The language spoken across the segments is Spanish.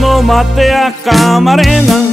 no maté a Camarena,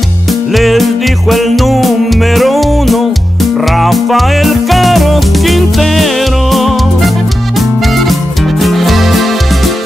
les dijo el número uno, Rafael Caro Quintero.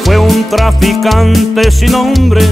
Fue un traficante sin nombre,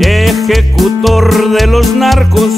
ejecutor de los narcos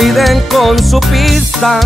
Búsquenlo y den con su pista.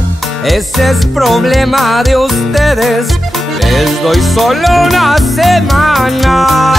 Ese es problema de ustedes. Les doy solo una semana.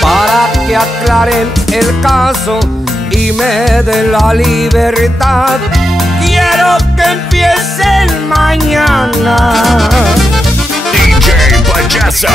Para que aclaren el caso y me den la libertad. Quiero que empiecen mañana. DJ Payaso.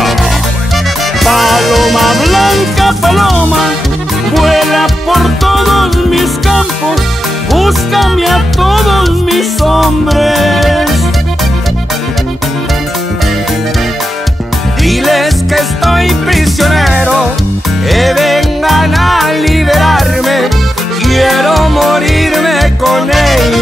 Paloma blanca,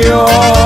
con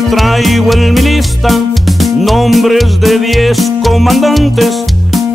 Traigo en mi lista nombres de 10 comandantes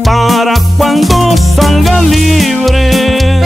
para cuando salga libre.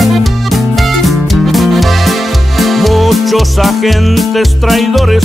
Muchos agentes traidores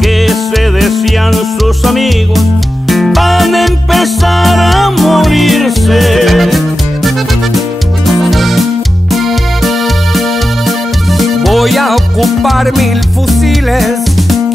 que se decían sus amigos van a empezar a morirse. Voy a ocupar mil fusiles.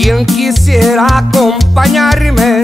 Quien quisiera acompañarme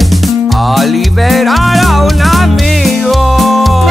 a liberar a un amigo.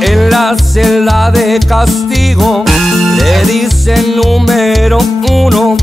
En la celda de castigo le dicen número uno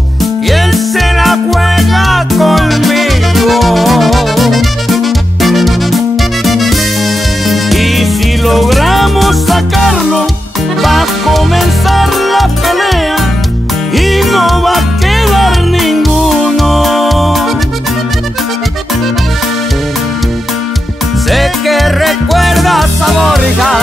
Sé que recuerdas a Borja,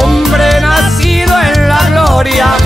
hombre nacido en la gloria.